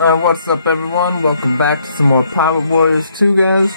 Uh, what's up, everyone? Welcome back to some more Pirate Warriors 2, guys.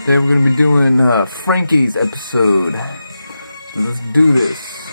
Today we're going to be doing uh, Franky's episode. So let's do this.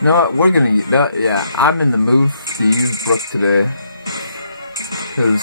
You know what? We're gonna. No, yeah, I'm in the mood to use Brook today. Because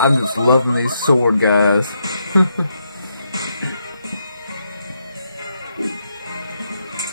I'm just loving these sword guys.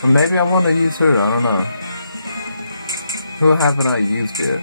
Or maybe I want to use her, I don't know. Who haven't I used yet?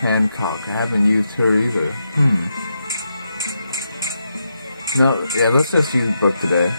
Hancock, I haven't used her either. Hmm. No, yeah, let's just use Brook today.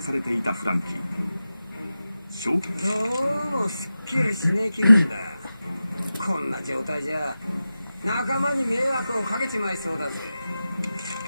されていたフランキー証券どうもすっきりしねえ気分だこんな状態じゃ仲間に迷惑をかけちまいそうだぜ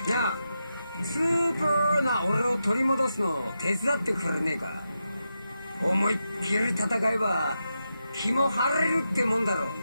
なあスーパーな俺を取り戻すのを手伝ってくれねえか思いっきり戦えば気も晴れるってもんだろ。see,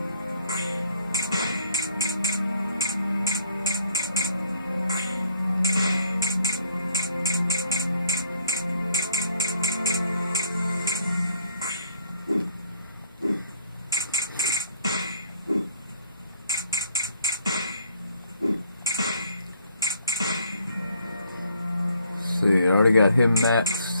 already got him maxed.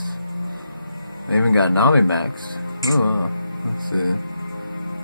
I even got Nami maxed. Oh, let's see.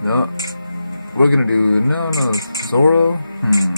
No, we're gonna do no, no Zoro. Hmm.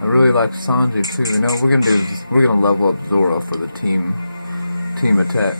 I really like Sanji too. No, we're gonna do. We're gonna level up Zoro for the team team attack.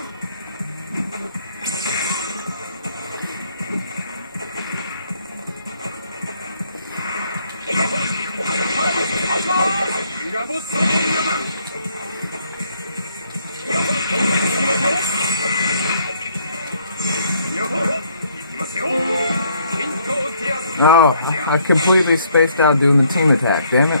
Oh, I, I completely spaced out doing the team attack. Damn it.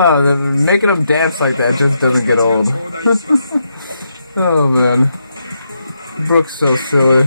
Oh, making them dance like that just doesn't get old. oh man, Brook's so silly.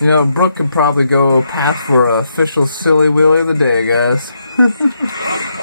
You know, Brook can probably go pass for official silly wheelie of the day, guys.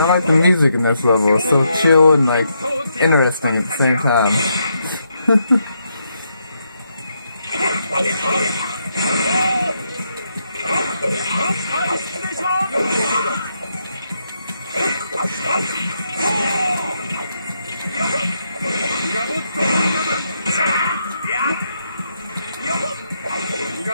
I like the music in this level. It's so chill and like interesting at the same time.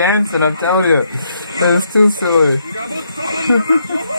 dancing, I'm telling you, is too silly.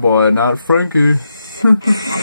boy, not Franky.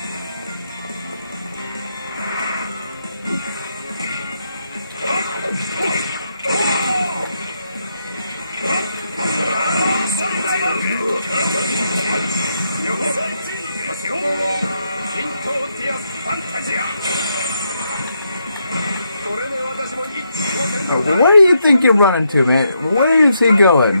Where do you think you're running to, man? Where is he going?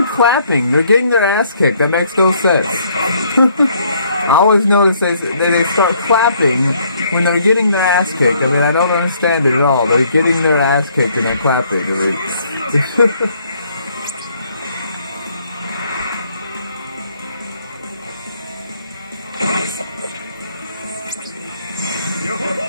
they clapping? They're getting their ass kicked. That makes no sense. I always notice they, they start clapping when they're getting their ass kicked. I mean, I don't understand it at all. They're getting their ass kicked and they're clapping. I mean,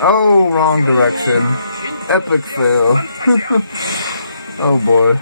oh, wrong direction. Epic fail. oh boy.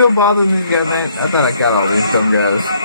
Still these guys, man? I thought I got all these dumb guys.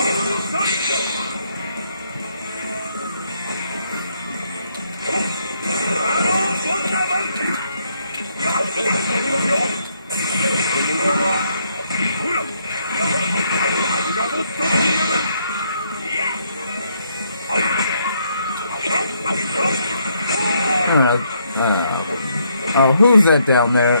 Who's that down there?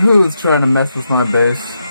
Who's trying to mess with my base?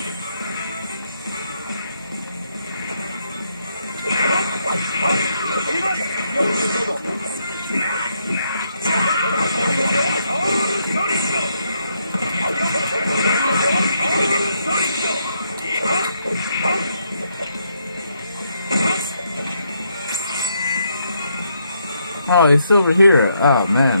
Oh, he's over here. Oh, man.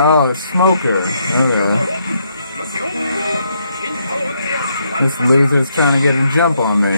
Oh, Smoker. Okay. This loser's trying to get a jump on me.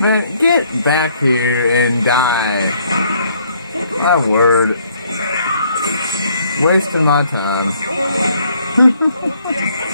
Man, get back here and die. My word. Wasting my time.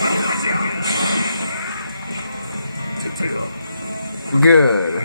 Good.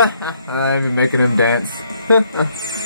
I've been making him dance.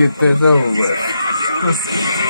get this over with. Uh, Let's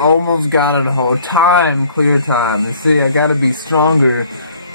almost got it the whole time, clear time. You see, I gotta be stronger,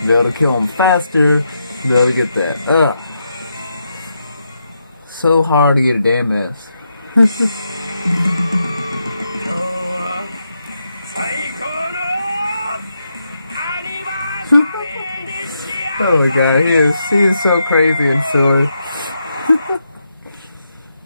be able to kill him faster, be able to get that. Ugh. So hard to get a damn ass. Oh my god, he is he is so crazy and silly.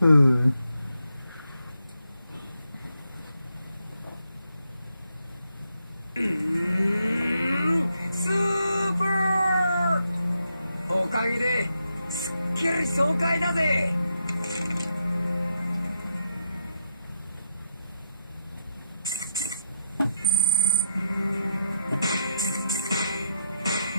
Hmm.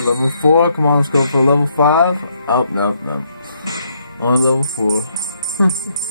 at level 4. Come on, let's go for level 5. Oh, no, no. On level 4.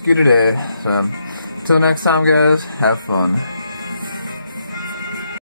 executed. So, until next time, guys, have fun.